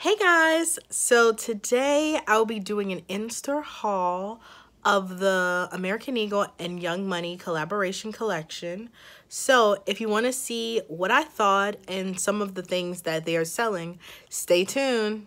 Hey guys, so today I'll be doing an in-store haul of the American Eagle and Young Money collaboration collection. So if you want to see what I thought and some of the things that they are selling, stay tuned.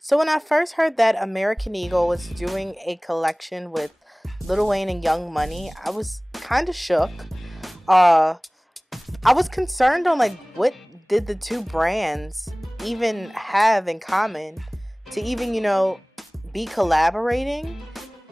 So when I first heard that American Eagle was doing a collection with Lil Wayne and Young Money, I was kind of shook. Uh, I was concerned on like what did the two brands even have in common to even, you know, be collaborating.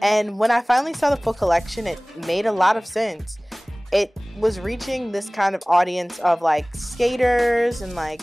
And when I finally saw the full collection, it made a lot of sense. It was reaching this kind of audience of like skaters and like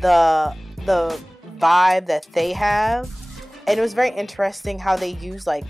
the the vibe that they have. And it was very interesting how they use like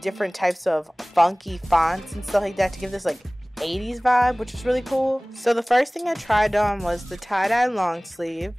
different types of funky fonts and stuff like that to give this like 80s vibe, which was really cool. So the first thing I tried on was the tie-dye long sleeve.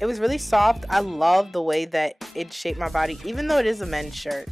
It was really soft. I love the way that it shaped my body, even though it is a men's shirt.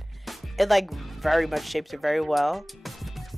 It like very much shapes it very well.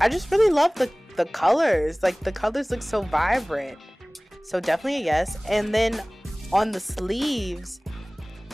I just really love the the colors. Like the colors look so vibrant. So definitely a yes. And then on the sleeves,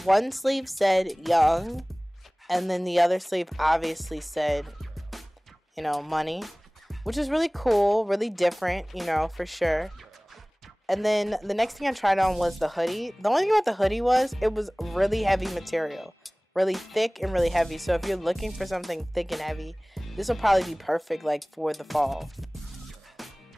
one sleeve said young, and then the other sleeve obviously said, you know, money, which is really cool, really different, you know, for sure. And then the next thing I tried on was the hoodie. The only thing about the hoodie was it was really heavy material, really thick and really heavy. So if you're looking for something thick and heavy, this will probably be perfect like for the fall.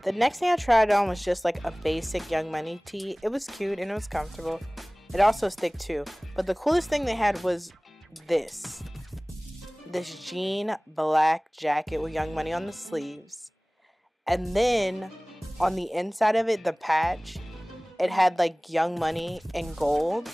The next thing I tried on was just like a basic Young Money tee. It was cute and it was comfortable. It also stick too. But the coolest thing they had was this. This jean black jacket with Young Money on the sleeves. And then on the inside of it, the patch, it had like Young Money and gold.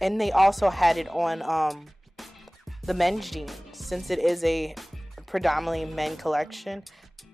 And they also had it on um the men's jeans since it is a predominantly men collection.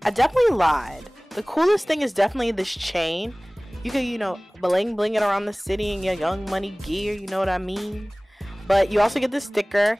I definitely lied. The coolest thing is definitely this chain. You can, you know, bling bling it around the city in your Young Money gear, you know what I mean? But you also get the sticker.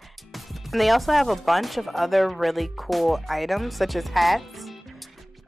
And they also have a bunch of other really cool items such as hats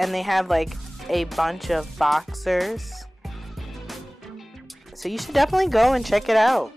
and they have like a bunch of boxers. So you should definitely go and check it out.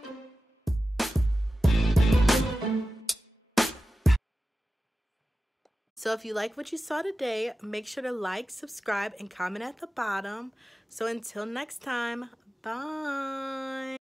So if you like what you saw today, make sure to like, subscribe, and comment at the bottom. So until next time, bye.